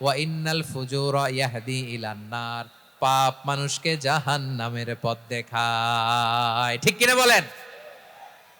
ওয়া ইন্নাল ফুজুরা ইয়াহদি ইলান নার। পাপ মানুষকে জাহান নামের পথ দেখায়। ঠিক কিনা বলেন?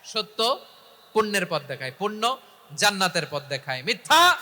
সত্য? পুণ্যের পথ দেখায়। পুণ্য জান্নাতের পথ দেখায়। মিথ্যা?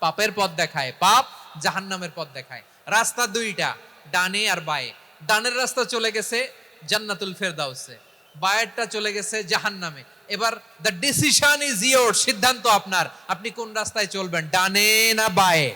পাপের পথ দেখায়। পাপ জাহান্নামের পথ দেখায়। রাস্তা দুইটা, ডানে আর বায়ে। ডানের রাস্তা চলে গেছে জান্নাতুল ফেরদাউসে। বায়েরটা চলে গেছে জাহান্নামে। এবার দ্য ডিসিশন ইজ ইয়োর সিদ্ধান্ত আপনার। আপনি কোন রাস্তায় চলবেন, ডানে না বায়ে?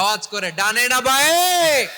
আওয়াজ করে, ডানে না বায়ে?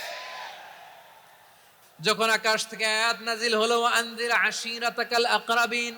যখন আকাশ থেকে আয়াত নাজিল হলো আনজির আশিরাতাকাল আকরাবিন।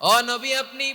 ও নবী, আপনি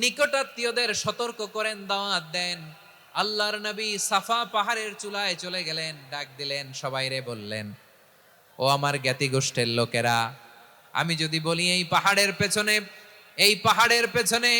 নিকটাত্মীয়দের সতর্ক করেন, দাওয়াত দেন। আল্লাহর নবী সাফা পাহাড়ের চূড়ায় চলে গেলেন, ডাক দিলেন, সবাই রে বললেন, ও আমার জ্ঞাতি গোষ্ঠের লোকেরা, আমি যদি বলি এই পাহাড়ের পেছনে, এই পাহাড়ের পেছনে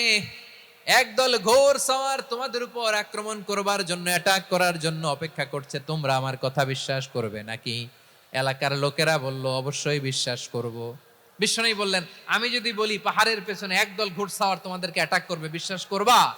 একদল ঘোর সওয়ার তোমাদের উপর আক্রমণ করবার জন্য অ্যাটাক করার জন্য অপেক্ষা করছে। তোমরা আমার কথা বিশ্বাস করবে নাকি? এলাকার লোকেরা বলল, অবশ্যই বিশ্বাস করব। বিশ্বনবী বললেন, আমি যদি বলি পাহাড়ের পেছনে একদল ঘোড়সাওয়ার তোমাদেরকে অ্যাটাক করবে, বিশ্বাস করবা?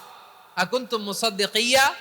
আকুন তুম মুসাদ্দিকিয়া।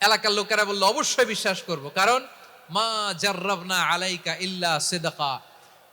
এলাকার লোকেরা বলল, অবশ্যই বিশ্বাস করব, কারণ মা জার্রাবনা আলাইকা ইল্লা সিদকা।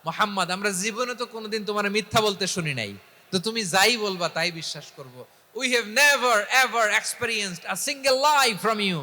মোহাম্মদ, আমরা জীবনে তো কোনোদিন তোমার মিথ্যা বলতে শুনি নাই। তো তুমি যাই বলবা, তাই বিশ্বাস করব। We have never ever experienced a single life from you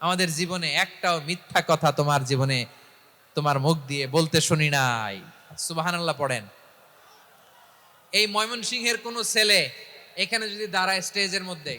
আমাদের জীবনে একটাও মিথ্যা কথা তোমার জীবনে তোমার মুখ দিয়ে বলতে শুনি নাই। সুবহানাল্লাহ পড়েন। এই ময়মনসিংহের কোনো ছেলে এখানে যদি দাঁড়ায় স্টেজের মধ্যে,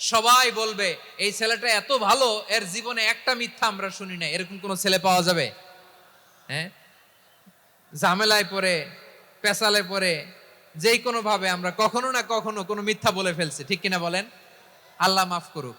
সবাই বলবে, এই ছেলেটা এত ভালো, এর জীবনে একটা মিথ্যা আমরা শুনি না এরকম কোনো ছেলে পাওয়া যাবে? হ্যাঁ? ঝামেলায় পড়ে, পেশালে পড়ে যেই কোনো ভাবে আমরা কখনো না কখনো কোনো মিথ্যা বলে ফেলছি, ঠিক কিনা বলেন? আল্লাহ মাফ করুক।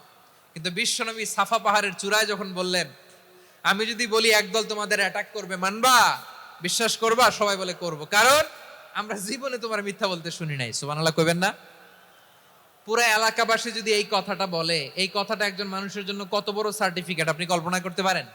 কিন্তু বিশ্বনবী সাফা পাহাড়ের চূড়ায় যখন বললেন, আমি যদি বলি একদল তোমাদের অ্যাটাক করবে, মানবা? বিশ্বাস করবা? সবাই বলে করব। কারণ আমরা জীবনে তোমার মিথ্যা বলতে শুনি নাই, সুবহানাল্লাহ কইবেন না? পুরো এলাকাবাসী যদি এই কথাটা বলে, এই কথাটা একজন মানুষের জন্য কত বড় সার্টিফিকেট আপনি কল্পনা করতে পারেন?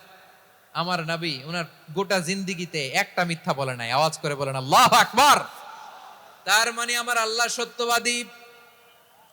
আমার নবী ওনার গোটা জিন্দিগিতে একটা মিথ্যা বলে নাই। আওয়াজ করে বলেন, আল্লাহ আকবার! তার মানে আমার আল্লাহ সত্যবাদী,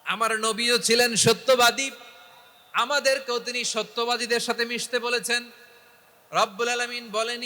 আমার নবীও ছিলেন সত্যবাদী। আমাদেরকেও তিনি সত্যবাদীদের সাথে মিশতে বলেছেন। রব্বুল আলামিন বলেন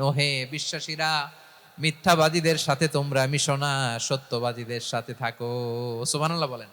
ওহে বিশ্বাসীরা, মিথ্যাবাদীদের সাথে তোমরা মিশো না, সত্যবাদীদের সাথে থাকো। সুবহানাল্লাহ বলেন।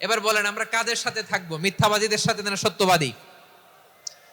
এবার বলেন, আমরা কাদের সাথে থাকব? মিথ্যাবাদীদের সাথে না সত্যবাদী?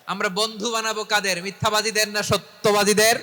আমরা বন্ধু বানাবো কাদের? মিথ্যাবাদীদের না সত্যবাদীদের?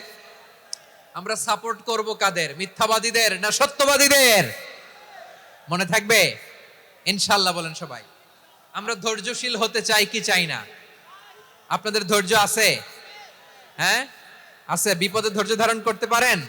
আমরা সাপোর্ট করব কাদের? মিথ্যাবাদীদের না সত্যবাদীদের? মনে থাকবে? ইনশাল্লাহ বলেন সবাই। আমরা ধৈর্যশীল হতে চাই কি চাই না? আপনাদের ধৈর্য আছে? হ্যাঁ? আছে? বিপদে ধৈর্য ধারণ করতে পারেন?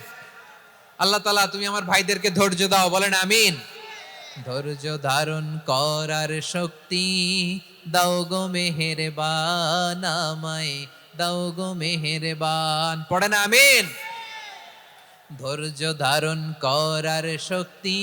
আল্লাহ তালা তুমি আমার ভাইদেরকে ধৈর্য দাও, বলেন আমিন। ধৈর্য ধারণ করার শক্তি দাও গো মেহেরবান আমায়, দাও গো মেহেরবান। পড়েন আমিন। ধৈর্য ধারণ করার শক্তি,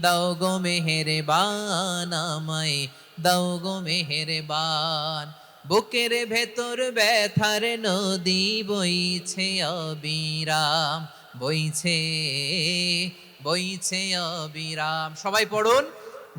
দাও গো মেহেরবান আমায়, দাও গো মেহেরবান। বুকের ভেতর ব্যথার নদী বইছে অবিরাম, বইছে বইছে অবিরাম। সবাই পড়ুন।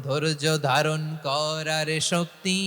ধৈর্য ধারণ করার শক্তি।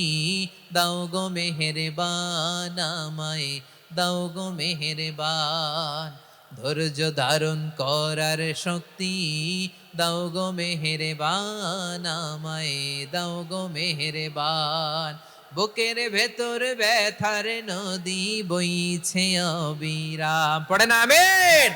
দাও গো মেহেরবান আমায়, দাও গো মেহেরবান। ধৈর্য ধারণ করার শক্তি। দাও গো মেহেরবান আমায়, দাও গো মেহেরে মেহেরবান। বুকের ভেতর ব্যথার নদী বইছে অবিরাম। পড়ে না, আমিন।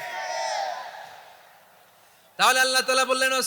তাহলে আল্লাহ তালা বললেন, ও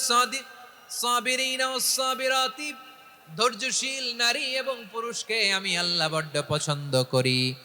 ধৈর্যশীল নারী এবং পুরুষকে আমি আল্লাহ বড্ড পছন্দ করি।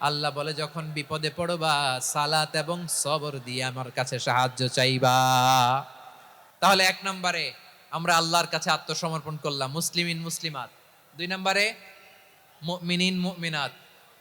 আল্লাহ বলে, যখন বিপদে পড়বা, সালাত এবং সবর দিয়ে আমার কাছে সাহায্য চাইবা। তাহলে এক নম্বরে, আমরা আল্লাহর কাছে আত্মসমর্পণ করলাম, মুসলিমিন, মুসলিমাত। দুই নম্বরে মিনিন মিনাত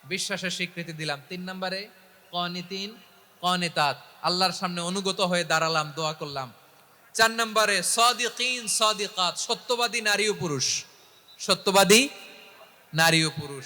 বিশ্বাসের স্বীকৃতি দিলাম। তিন নম্বরে কনিতিন কনেতাত আল্লাহর সামনে অনুগত হয়ে দাঁড়ালাম, দোয়া করলাম। চার নম্বরে, সদিকিন, সদিকাত, সত্যবাদী নারী ও পুরুষ। সত্যবাদী নারী ও পুরুষ।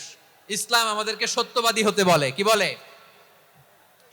ইসলাম আমাদেরকে সত্যবাদী হতে বলে। কি বলে?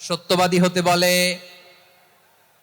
সত্যবাদী হতে বলে,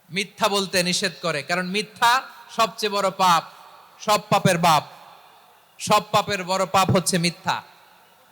মিথ্যা বলতে নিষেধ করে। কারণ মিথ্যা সবচেয়ে বড় পাপ, সব পাপের বাপ। সব পাপের বড় পাপ হচ্ছে মিথ্যা।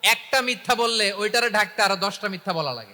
একটা মিথ্যা বললে ওইটারে ঢাকতে আরও দশটা মিথ্যা বলা লাগে।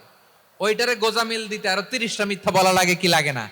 ওইটারে গোজামিল দিতে আরও তিরিশটা মিথ্যা বলা লাগে কি লাগে না?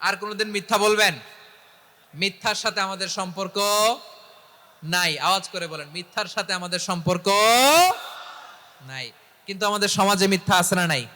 আর কোনোদিন মিথ্যা বলবেন? মিথ্যার সাথে আমাদের সম্পর্ক নাই। আওয়াজ করে বলেন, মিথ্যার সাথে আমাদের সম্পর্ক নাই। কিন্তু আমাদের সমাজে মিথ্যা আছে না নাই?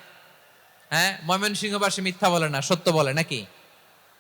হ্যাঁ? ময়মনসিংহবাসী মিথ্যা বলে না, সত্য বলে নাকি?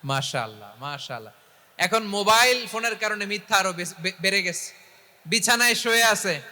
মাশাআল্লাহ মাশাআল্লাহ। এখন মোবাইল ফোনের কারণে মিথ্যা আরও বেড়ে গেছে। বিছানায় শুয়ে আছে।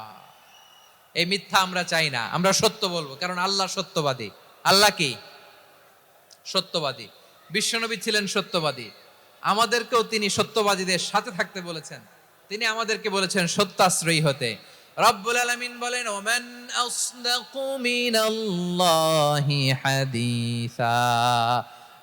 এই মিথ্যা আমরা চাই না, আমরা সত্য বলব, কারণ আল্লাহ সত্যবাদী। আল্লাহ কি? সত্যবাদী। বিশ্বনবী ছিলেন সত্যবাদী। আমাদেরকেও তিনি সত্যবাদীদের সাথে থাকতে বলেছেন। তিনি আমাদেরকে বলেছেন সত্যাশ্রয়ী হতে। রব্বুল আলামিন বলেন, ওমান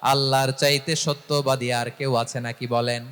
আল্লাহর চাইতে সত্যবাদী আর কেউ আছে নাকি বলেন?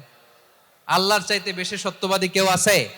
আল্লাহর চাইতে বেশি সত্যবাদী কেউ আছে?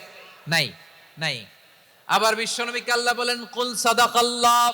নাই নাই। আবার বিশ্বনবীকে আল্লাহ বলেন, কুল সাদাকাল্লাহ।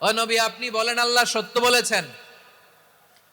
ও নবী, আপনি বলেন, আল্লাহ সত্য বলেছেন।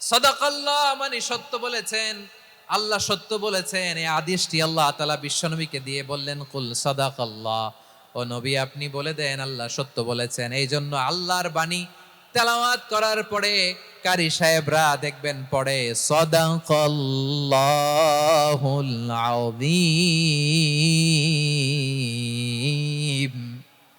সদাকাল্লাহ মানে সত্য বলেছেন। আল্লাহ সত্য বলেছেন। এই আদেশটি আল্লাহ তালা বিশ্বনবীকে দিয়ে বললেন, কুল সদাকাল্লাহ। ও নবী, আপনি বলে দেন, আল্লাহ সত্য বলেছেন। এই জন্য আল্লাহর বাণী তেলাওয়াত করার পরে কারি সাহেবরা দেখবেন পড়ে, সদাকাল্লাহুল আযীম।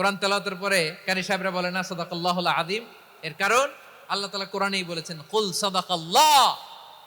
কোরআন তেলাওয়াতের পরে কারি সাহেবরা বলে, না, সদাকাল্লাহুল আদিম এর কারণ আল্লাহ তালা কোরআনেই বলেছেন, কুল সদাকাল্লাহ।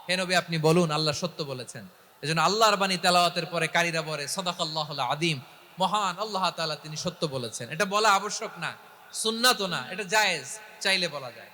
হে নবী, আপনি বলুন, আল্লাহ সত্য বলেছেন। এজন্য আল্লাহর বাণী তেলাওয়াতের পরে কারিরা বলে, সদাকাল্লাহুল আদিম মহান আল্লাহ তাআলা তিনি সত্য বলেছেন। এটা বলা আবশ্যক না সুন্নাত না, এটা জায়েজ, চাইলে বলা যায়।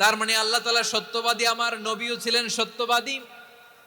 তার মানে আল্লাহ তাআলা সত্যবাদী, আমার নবীও ছিলেন সত্যবাদী,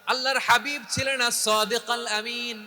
আল্লাহর হাবিব ছিলেন সাদিকাল আমিন।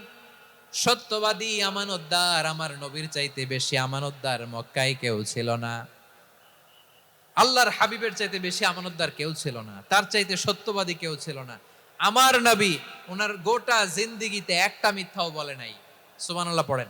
সত্যবাদী আমানতদার আমার নবীর চাইতে বেশি আমানতদার মক্কায় কেউ ছিল না। আল্লাহর হাবিবের চাইতে বেশি আমানতদার কেউ ছিল না। তার চাইতে সত্যবাদী কেউ ছিল না। আমার নবী ওনার গোটা জিন্দিগিতে একটা মিথ্যাও বলে নাই। সুবহানাল্লাহ পড়েন।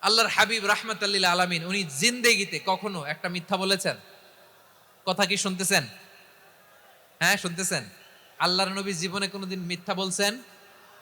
আল্লাহর হাবিব রাহমাতাল্লিল আলামিন, উনি জিন্দেগিতে কখনো একটা মিথ্যা বলেছেন? কথা কি শুনতেছেন? হ্যাঁ শুনতেছেন। আল্লাহর নবী জীবনে কোনোদিন মিথ্যা বলছেন?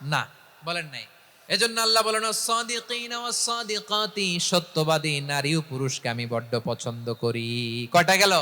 না। বলেন নাই। এজন্য আল্লাহ বলেন সাদিকিনা ওয়াস সাদিকাতি সত্যবাদী নারী ও পুরুষকে আমি বড্ড পছন্দ করি। কয়টা গেল?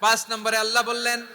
পাঁচ নম্বরে আল্লাহ বললেন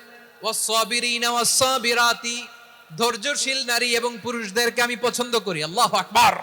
ওয়াস সাবিরিনা ওয়াস সাবিরাতি ধৈর্যশীল নারী এবং পুরুষদেরকে আমি পছন্দ করি। আল্লাহু আকবার।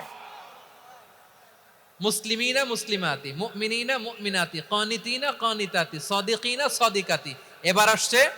মুসলিমিনা মুসলিমাতি, মুমিনিনা মুমিনাতি, কানিতিনা কানিতাতি, সাদিকিনা সাদিকাতি। এবার আসছে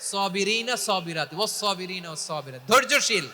সাবিরিনা সাবিরাতি ওয়াস সাবিরিনা ওয়াস সাবিরাত ধৈর্যশীল।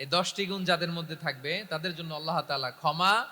এই দশটি গুণ যাদের মধ্যে থাকবে, তাদের জন্য আল্লাহ তালা ক্ষমা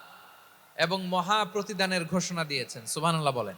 এবং মহা প্রতিদানের ঘোষণা দিয়েছেন। সুবহানাল্লাহ বলেন।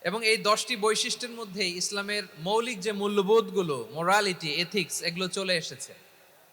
এবং এই দশটি বৈশিষ্ট্যের মধ্যে ইসলামের মৌলিক যে মূল্যবোধগুলো মোরালিটি এথিক্স এগুলো চলে এসেছে,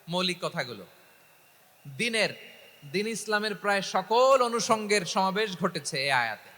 মৌলিক কথাগুলো। দিনের, দিন ইসলামের প্রায় সকল অনুষঙ্গের সমাবেশ ঘটেছে এ আয়াতে।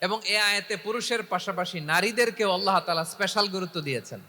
এবং এ আয়াতে পুরুষের পাশাপাশি নারীদেরকেও আল্লাহ তালা স্পেশাল গুরুত্ব দিয়েছেন।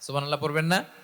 সুবহানাল্লাহ পড়বেন না?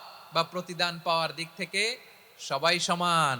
বা প্রতিদান পাওয়ার দিক থেকে সবাই সমান,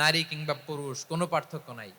নারী কিংবা পুরুষ, কোনো পার্থক্য নাই।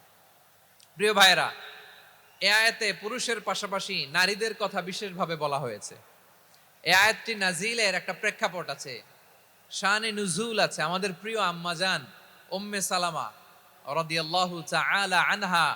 প্রিয় ভাইরা এ আয়াতে পুরুষের পাশাপাশি নারীদের কথা বিশেষভাবে বলা হয়েছে। এ আয়াতটি নাজিলের একটা প্রেক্ষাপট আছে, শানে নুজুল আছে। আমাদের প্রিয় আম্মাজান উম্মে সালামা রাদিয়াল্লাহু তাআলা আনহা,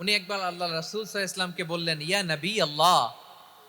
উনি একবার আল্লাহ রাসূল সাল্লাল্লাহু ইসলামকে বললেন, ইয়া নবী আল্লাহ